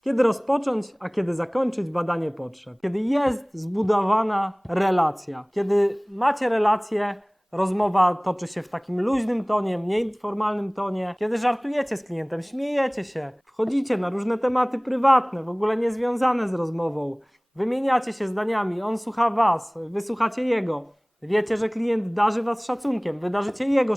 Kiedy rozpocząć, a kiedy zakończyć badanie potrzeb? Kiedy jest zbudowana relacja, kiedy macie relację, rozmowa toczy się w takim luźnym tonie, mniej formalnym tonie, kiedy żartujecie z klientem, śmiejecie się, wchodzicie na różne tematy prywatne, w ogóle niezwiązane z rozmową, wymieniacie się zdaniami, on słucha was, wy słuchacie jego. Wiecie, że klient darzy was szacunkiem, wy darzycie jego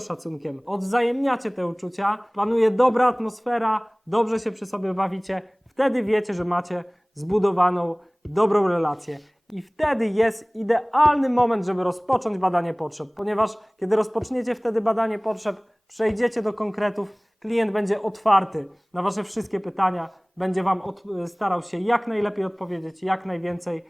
szacunkiem, odwzajemniacie te uczucia, panuje dobra atmosfera, dobrze się przy sobie bawicie, wtedy wiecie, że macie zbudowaną dobrą relację. I wtedy jest idealny moment, żeby rozpocząć badanie potrzeb, ponieważ kiedy rozpoczniecie wtedy badanie potrzeb, przejdziecie do konkretów, klient będzie otwarty na Wasze wszystkie pytania, będzie Wam od, starał się jak najlepiej odpowiedzieć, jak najwięcej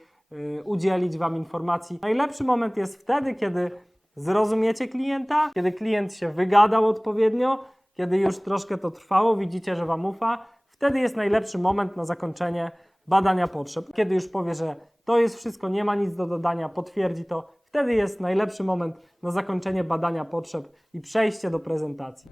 y, udzielić Wam informacji. Najlepszy moment jest wtedy, kiedy zrozumiecie klienta, kiedy klient się wygadał odpowiednio, kiedy już troszkę to trwało, widzicie, że Wam ufa. Wtedy jest najlepszy moment na zakończenie badania potrzeb. Kiedy już powie, że to jest wszystko, nie ma nic do dodania, potwierdzi to, wtedy jest najlepszy moment na zakończenie badania potrzeb i przejście do prezentacji.